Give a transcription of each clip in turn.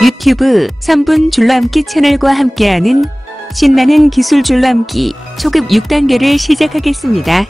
유튜브 3분 줄넘기 채널과 함께하는 신나는 기술 줄넘기 초급 6단계를 시작하겠습니다.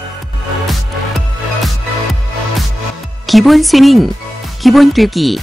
기본 스윙, 기본 뛰기,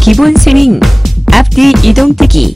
기본 스윙, 앞뒤 이동 뛰기,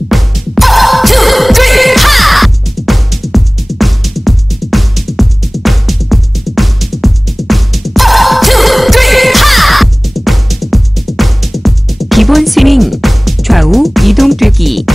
기본 스윙, 좌우 이동 뛰기,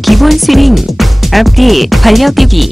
기본 스윙, 앞뒤 발려 뛰기,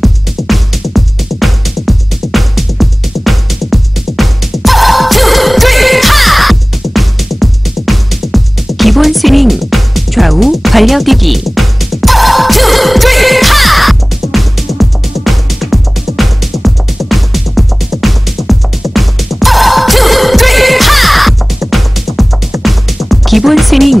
기본 스윙,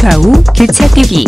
좌우 교차 뛰기,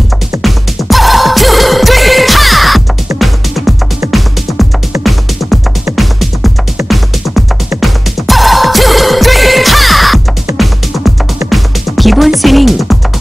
기본 스윙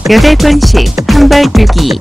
8번씩 한 발 뛰기,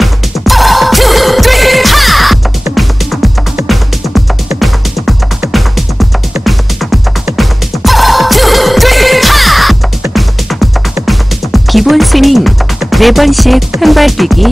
기본 스윙 4번씩 한 발 뛰기,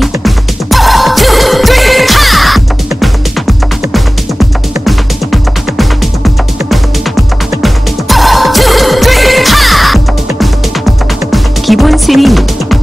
기본 스윙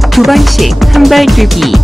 2번씩 한 발 뛰기,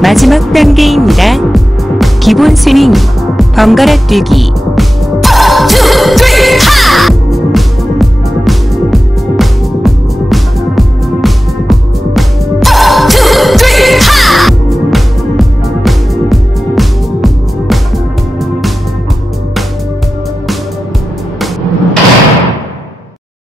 마지막 단계입니다. 기본 스윙 번갈아 뛰기,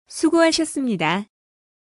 수고하셨습니다.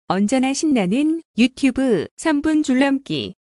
언제나 신나는 유튜브 3분 줄넘기